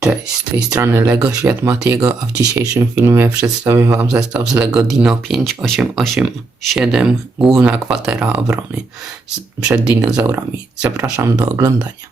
Cześć, z tej strony LEGO Świat Matiego, a w dzisiejszym filmie przedstawię Wam zestaw z LEGO Dino 5887, główna kwatera obrony przed dinozaurami. Zapraszam do oglądania.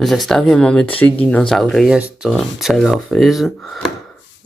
W zestawie mamy trzy dinozaury. Jest to Celophyz,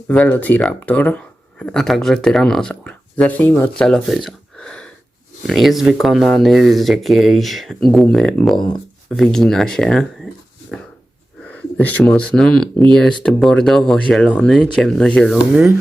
Velociraptor, a także Tyrannozaur. Zacznijmy od Celophyza. Jest wykonany z jakiejś gumy, bo wygina się dość mocno. Jest bordowo-zielony, ciemnozielony.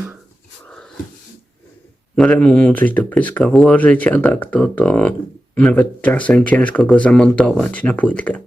Możemy mu coś do pyska włożyć, a tak to, to nawet czasem ciężko go zamontować na płytkę.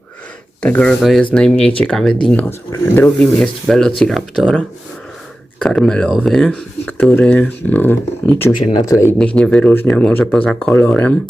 Także to jest najmniej ciekawy dinozaur. Drugim jest Velociraptor karmelowy, który no, niczym się na tle innych nie wyróżnia, może poza kolorem.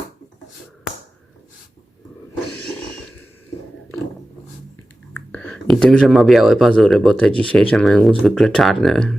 I tym, że ma białe pazury, bo te dzisiejsze mają zwykle czarne,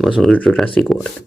bo są z Jurassic World.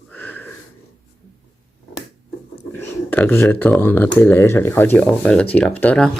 Także to na tyle, jeżeli chodzi o Velociraptora.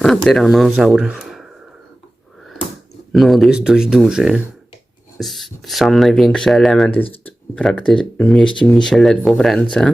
A Tyrannozaur no jest dość duży. Sam największy element jest praktycznie mieści mi się ledwo w ręce.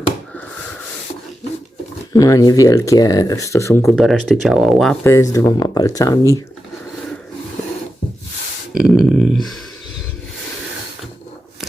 Ma niewielkie w stosunku do reszty ciała łapy z dwoma palcami. Mm.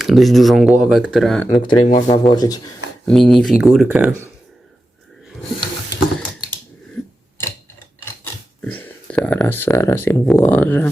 Dość dużą głowę, która, do której można włożyć mini figurkę. Zaraz, zaraz ją włożę.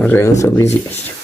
Może ją sobie zjeść.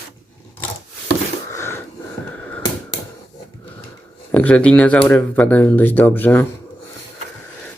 Także dinozaury wypadają dość dobrze.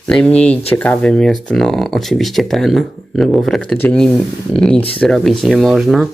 Najmniej ciekawym jest no oczywiście ten, no bo praktycznie nim nic zrobić nie można.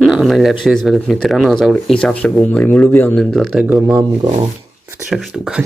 No najlepszy jest według mnie tyranozaur i zawsze był moim ulubionym, dlatego mam go w trzech sztukach.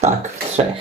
Tak, w trzech.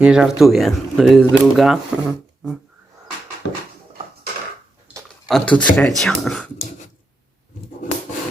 Nie żartuję. To jest druga. A tu trzecia.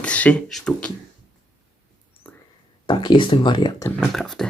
Trzy sztuki. Tak, jestem wariatem, naprawdę.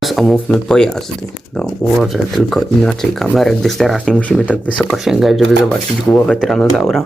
Teraz omówmy pojazdy. No, ułożę tylko inaczej kamerę, gdyż teraz nie musimy tak wysoko sięgać, żeby zobaczyć głowę tyranozaura.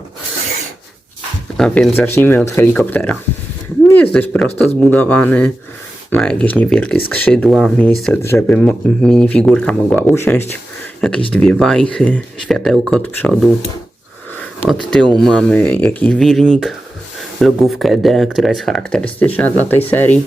A więc zacznijmy od helikoptera. Jest dość prosto zbudowany. Ma jakieś niewielkie skrzydła, miejsce, żeby minifigurka mogła usiąść. Jakieś dwie wajchy, światełko od przodu. Od tyłu mamy jakiś wirnik, logówkę D, która jest charakterystyczna dla tej serii.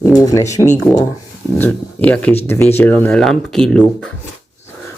Główne śmigło, jakieś dwie zielone lampki lub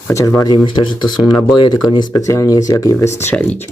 chociaż bardziej myślę, że to są naboje, tylko niespecjalnie jest jak je wystrzelić.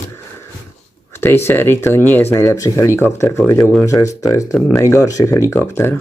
W tej serii to nie jest najlepszy helikopter, powiedziałbym, że to jest ten najgorszy helikopter.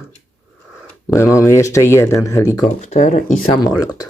Mamy jeszcze jeden helikopter i samolot.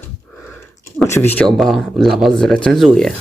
Oczywiście oba dla Was zrecenzuję.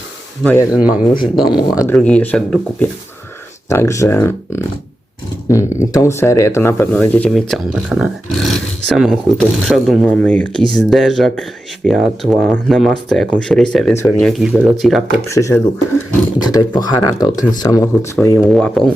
No jeden mam już w domu, a drugi jeszcze dokupię. Także mm, tą serię to na pewno będziecie mieć całą na kanale. Samochód od przodu mamy jakiś zderzak, światła, na masce jakąś rysę, więc pewnie jakiś Velociraptor przyszedł i tutaj poharatał ten samochód swoją łapą.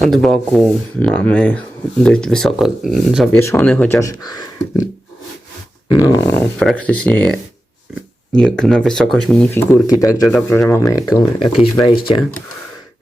Od boku mamy dość wysoko zawieszony, chociaż no praktycznie jak na wysokość minifigurki, także dobrze, że mamy jaką, jakieś wejście,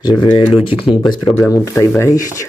żeby ludzik mógł bez problemu tutaj wejść.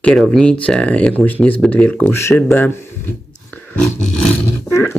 Kierownicę, jakąś niezbyt wielką szybę.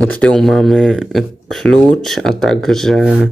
Od tyłu mamy klucz, a także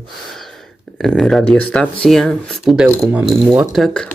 e, radiostację. W pudełku mamy młotek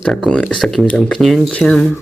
z, taką, z takim zamknięciem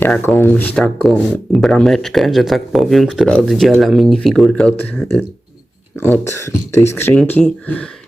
jakąś taką brameczkę, że tak powiem, która oddziela minifigurkę od, od tej skrzynki.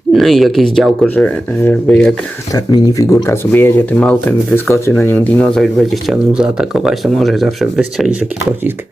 No i jakieś działko, że, żeby jak ta minifigurka sobie jedzie tym autem wyskoczy na nią dinozaur będzie chciał ją zaatakować, to może zawsze wystrzelić jakiś pocisk,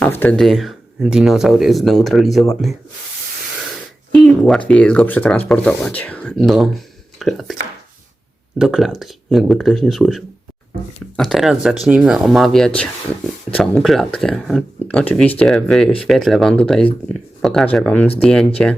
a wtedy dinozaur jest zneutralizowany. I łatwiej jest go przetransportować do klatki. Do klatki, jakby ktoś nie słyszał. A teraz zacznijmy omawiać całą klatkę. Oczywiście wyświetlę Wam tutaj, pokażę Wam zdjęcie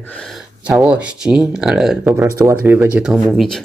całości, ale po prostu łatwiej będzie to omówić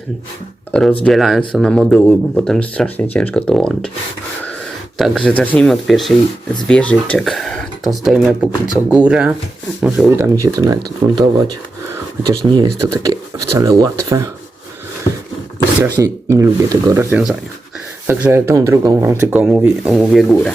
rozdzielając to na moduły, bo potem strasznie ciężko to łączyć. Także zacznijmy od pierwszej z wieżyczek. To zdejmę póki co górę. Może uda mi się to nawet odmontować. Chociaż nie jest to takie wcale łatwe. Strasznie nie lubię tego rozwiązania. Także tą drugą wam tylko omówię, omówię górę.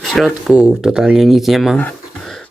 W środku totalnie nic nie ma.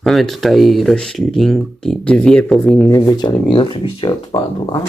Mamy tutaj roślinki. Dwie powinny być, ale mi oczywiście odpadła.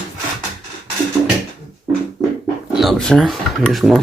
Dobrze, już mam.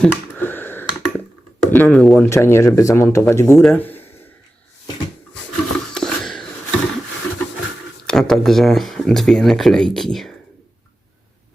Mamy łączenie, żeby zamontować górę. A także dwie naklejki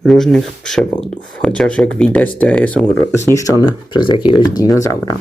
różnych przewodów. Chociaż jak widać te są zniszczone przez jakiegoś dinozaura.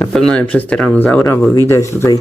Na pewno nie przez tyranozaura, bo widać tutaj e,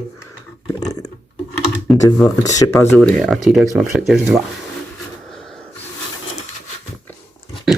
dwa, trzy pazury, a T-Rex ma przecież dwa.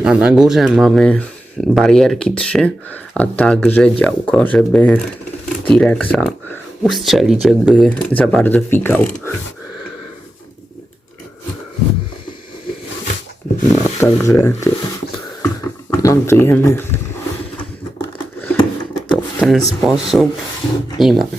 A na górze mamy barierki 3, a także działko, żeby T-Rexa ustrzelić, jakby za bardzo fikał. Także. Montujemy to w ten sposób i mamy.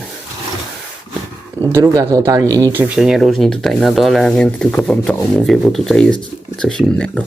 Druga totalnie niczym się nie różni tutaj na dole, więc tylko wam to omówię, bo tutaj jest coś innego.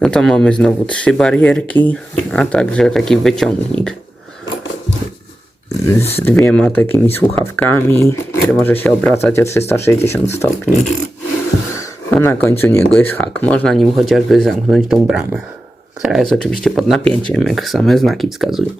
No to mamy znowu trzy barierki, a także taki wyciągnik z dwiema takimi słuchawkami, który może się obracać o 360 stopni. A na końcu niego jest hak. Można nim chociażby zamknąć tą bramę, która jest oczywiście pod napięciem, jak same znaki wskazują.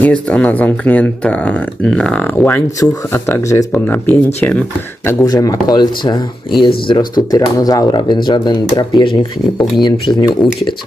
Jest ona zamknięta na łańcuch, a także jest pod napięciem. Na górze ma kolce i jest wzrostu tyranozaura, więc żaden drapieżnik nie powinien przez nią uciec.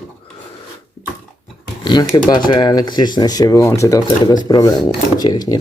No chyba, że elektryczność się wyłączy, to wtedy bez problemu ucieknie,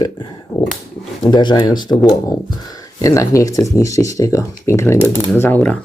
uderzając to głową. Jednak nie chcę zniszczyć tego pięknego dinozaura.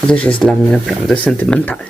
Chociaż jest dla mnie naprawdę sentymentalny.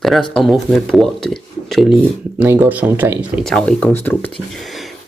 Teraz omówmy płoty, czyli najgorszą część tej całej konstrukcji,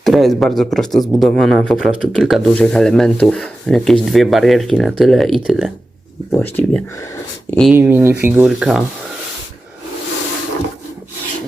która jest bardzo prosto zbudowana, po prostu kilka dużych elementów, jakieś dwie barierki na tyle i tyle właściwie. I minifigurka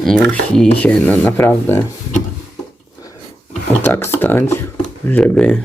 musi się no, naprawdę o tak stać, żeby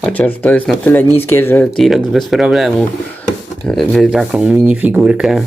chociaż to jest na tyle niskie, że T-Rex bez problemu e, by taką minifigurkę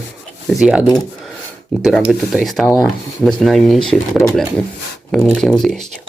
zjadł, która by tutaj stała bez najmniejszych problemów, by mógł ją zjeść.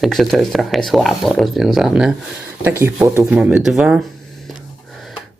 Także to jest trochę słabo rozwiązane. Takich płotów mamy dwa,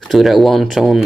które łączą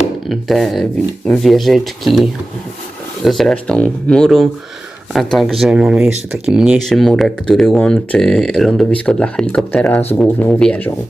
te wi- wieżyczki z resztą muru, a także mamy jeszcze taki mniejszy murek, który łączy lądowisko dla helikoptera z główną wieżą.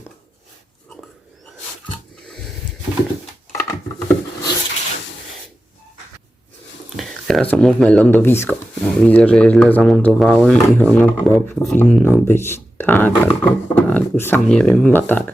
Teraz omówmy lądowisko. Widzę, że źle zamontowałem i ono chyba powinno być tak albo tak, już sam nie wiem, chyba tak.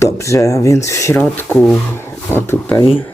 Dobrze, a więc w środku, o tutaj,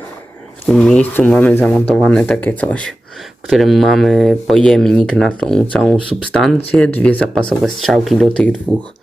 w tym miejscu mamy zamontowane takie coś, w którym mamy pojemnik na tą całą substancję, dwie zapasowe strzałki do tych dwóch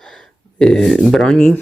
yy, broni.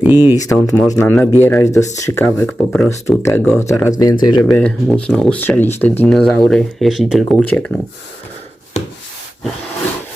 I stąd można nabierać do strzykawek po prostu tego coraz więcej, żeby móc no, ustrzelić te dinozaury, jeśli tylko uciekną.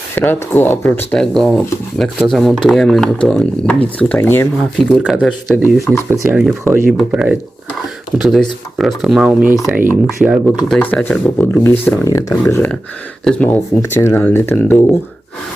W środku oprócz tego, jak to zamontujemy, no to nic tutaj nie ma. Figurka też wtedy już niespecjalnie wchodzi, bo prawie bo tutaj jest po prostu mało miejsca i musi albo tutaj stać, albo po drugiej stronie. Także to jest mało funkcjonalny ten dół.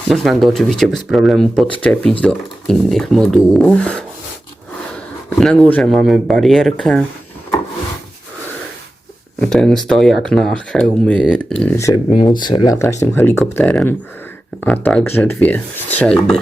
Można go oczywiście bez problemu podczepić do innych modułów. Na górze mamy barierkę. Ten stojak na hełmy, żeby móc latać tym helikopterem, a także dwie strzelby.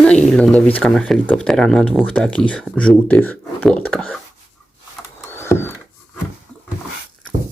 No i lądowiska na helikoptera na dwóch takich żółtych płotkach.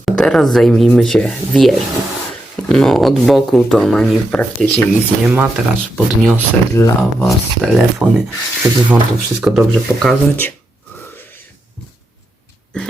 A teraz zajmijmy się wieżą. No od boku to na nim praktycznie nic nie ma. Teraz podniosę dla was telefony, żeby wam to wszystko dobrze pokazać.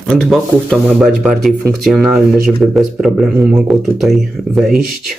Od boków to ma być bardziej funkcjonalne, żeby bez problemu mogło tutaj wejść.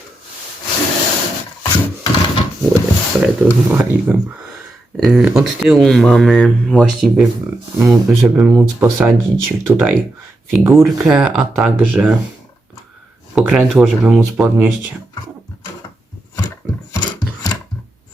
Które. Y, Od tyłu mamy właściwie, żeby móc posadzić tutaj figurkę, a także pokrętło, żeby móc podnieść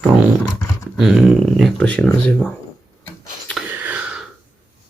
tą, mm, jak to się nazywa?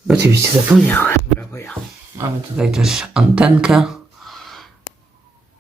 Oczywiście zapomniałem. Brawo ja. Mamy tutaj też antenkę.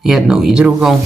Jedną i drugą.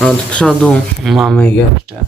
Od przodu mamy jeszcze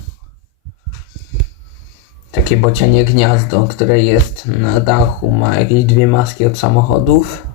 takie bocianie gniazdo, które jest na dachu, ma jakieś dwie maski od samochodów.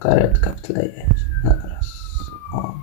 Karetka w tle jest. Zaraz. O.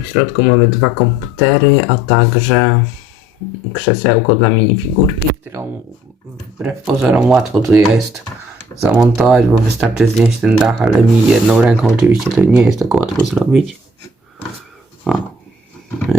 W środku mamy dwa komputery, a także krzesełko dla minifigurki, którą wbrew pozorom łatwo tu jest zamontować, bo wystarczy zdjąć ten dach, ale mi jedną ręką oczywiście to nie jest tak łatwo zrobić. O,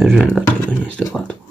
wiem dlaczego nie jest tak łatwo.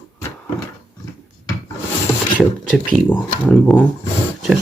Się odczepiło, albo chociaż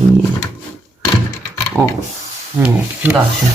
nie. O, no, da się.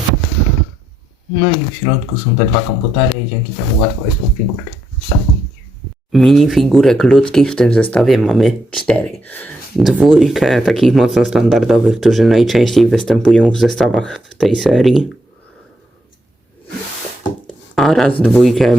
No i w środku są te dwa komputery i dzięki temu łatwo jest tą figurkę wsadzić. Minifigurek ludzkich w tym zestawie mamy cztery. Dwójkę takich mocno standardowych, którzy najczęściej występują w zestawach w tej serii. Oraz dwójkę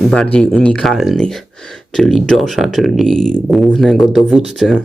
bardziej unikalnych, czyli Josha, czyli głównego dowódcę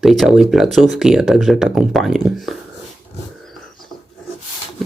tej całej placówki, a także taką panią.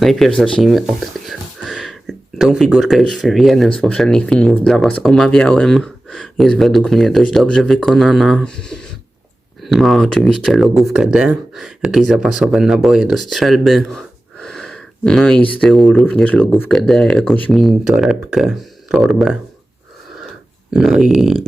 Najpierw zacznijmy od tych. Tą figurkę już w jednym z poprzednich filmów dla Was omawiałem. Jest według mnie dość dobrze wykonana. Ma oczywiście logówkę D, jakieś zapasowe naboje do strzelby. No i z tyłu również logówkę D, jakąś mini torebkę, torbę. No i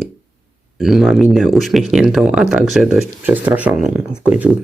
ma minę uśmiechniętą, a także dość przestraszoną. W końcu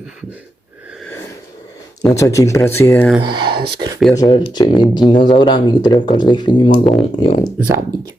na co dzień pracuję z krwiożerczymi dinozaurami, które w każdej chwili mogą ją zabić.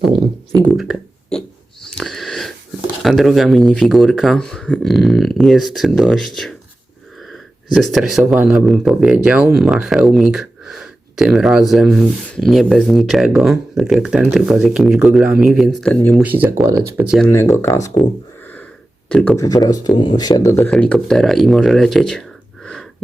Tą figurkę. A druga minifigurka mm, jest dość zestresowana, bym powiedział. Ma hełmik tym razem nie bez niczego, tak jak ten, tylko z jakimiś goglami, więc ten nie musi zakładać specjalnego kasku, tylko po prostu wsiada do helikoptera i może lecieć.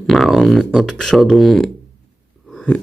Ma on od przodu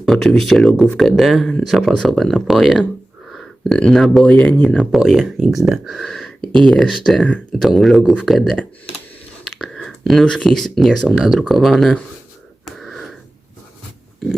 oczywiście logówkę D, zapasowe napoje, naboje, nie napoje, XD. I jeszcze tą logówkę D. Nóżki nie są nadrukowane,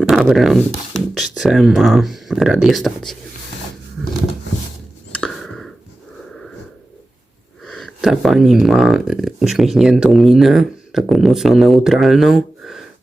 a w ręczce ma radiostację. Ta pani ma uśmiechniętą minę, taką mocno neutralną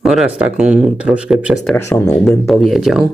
oraz taką troszkę przestraszoną, bym powiedział.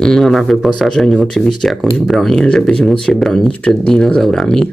Ma na wyposażeniu oczywiście jakąś broń, żeby móc się bronić przed dinozaurami.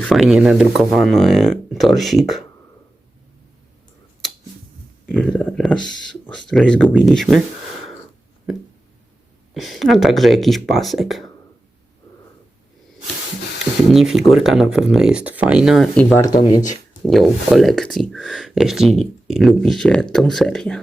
Fajnie nadrukowany torsik. Zaraz ostrość zgubiliśmy. A także jakiś pasek. Minifigurka na pewno jest fajna i warto mieć ją w kolekcji, jeśli lubicie tą serię.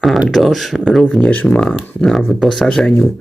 A Josh również ma na wyposażeniu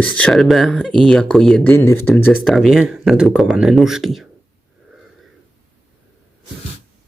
strzelbę i jako jedyny w tym zestawie nadrukowane nóżki.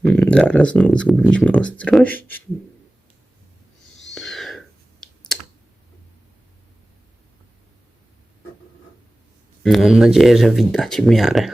Hmm, Zaraz znowu zgubiliśmy ostrość. Mam nadzieję, że widać w miarę.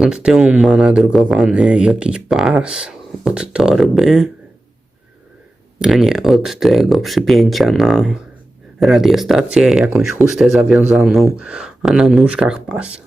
Od tyłu ma nadrukowany jakiś pas od torby. A nie, od tego przypięcia na radiostację, jakąś chustę zawiązaną, a na nóżkach pas.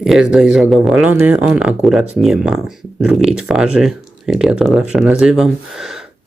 Jest dość zadowolony, on akurat nie ma drugiej twarzy, jak ja to zawsze nazywam,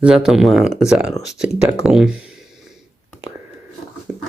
za to ma zarost i taką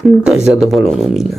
dość zadowoloną minę.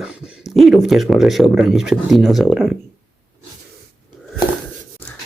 I również może się obronić przed dinozaurami.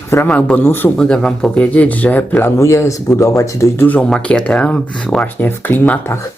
W ramach bonusu mogę Wam powiedzieć, że planuję zbudować dość dużą makietę właśnie w klimatach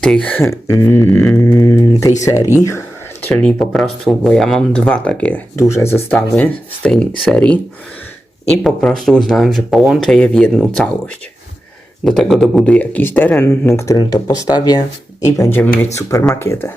tych, mm, tej serii. Czyli po prostu, bo ja mam dwa takie duże zestawy z tej serii i po prostu uznałem, że połączę je w jedną całość. Do tego dobuduję jakiś teren, na którym to postawię i będziemy mieć super makietę.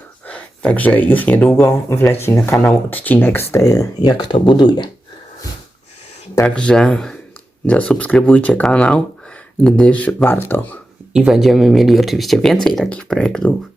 Także już niedługo wleci na kanał odcinek z tej, jak to buduję. Także zasubskrybujcie kanał, gdyż warto. I będziemy mieli oczywiście więcej takich projektów.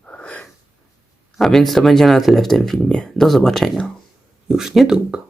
A więc to będzie na tyle w tym filmie. Do zobaczenia już niedługo.